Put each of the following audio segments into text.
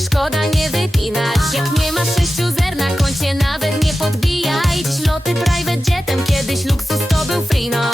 szkoda nie wypinać. Jak nie masz sześciu zer na koncie nawet nie podbijaj. Loty private jetem, kiedyś luksus to był free no.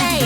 Ej,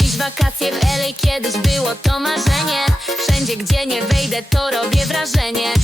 dziś wakacje w LA kiedyś było to marzenie. Wszędzie gdzie nie wejdę to robię wrażenie.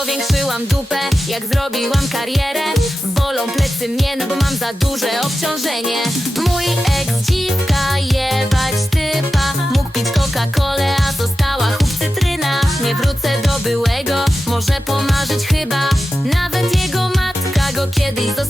Powiększyłam dupę, jak zrobiłam karierę. Bolą plecy mnie, no bo mam za duże obciążenie. Mój ex dziwka jebać typa. Mógł pić Coca-Colę, a została chłop cytryna. Nie wrócę do byłego, może pomarzyć chyba. Nawet jego matka go kiedyś zostawiła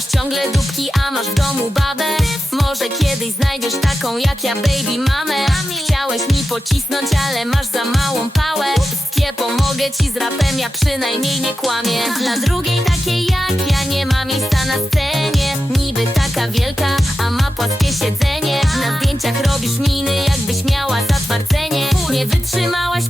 Ruchasz ciągle dupki, a masz w domu babę. Może kiedyś znajdziesz taką jak ja, baby mamę. Chciałeś mi pocisnąć, ale masz za małą pałę. Skie pomogę ci z rapem, ja przynajmniej nie kłamię. Dla drugiej takiej jak ja nie ma miejsca na scenie. Niby taka wielka, a ma płaskie siedzenie. Na zdjęciach robisz miny, jakbyś miała zatwardzenie. Nie wytrzymałaś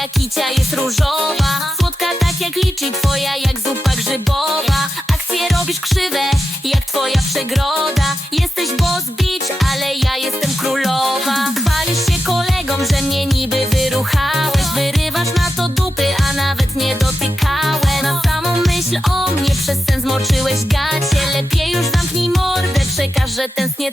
moja kicia jest różowa. Słodka tak jak liczy, twoja jak zupa grzybowa. Akcje robisz krzywe, jak twoja przegroda Jesteś boss bitch, ale ja jestem królowa. Chwalisz się kolegom, że mnie niby wyruchałeś. Wyrywasz na to dupy, a nawet nie dotykałem Na samą myśl o mnie przez sen zmoczyłeś gacie. Lepiej już zamknij mordę, przekaż, że tęsknię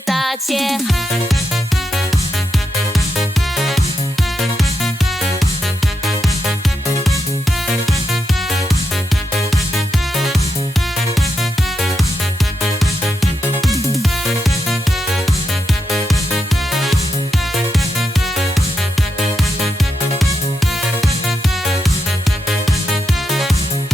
tacie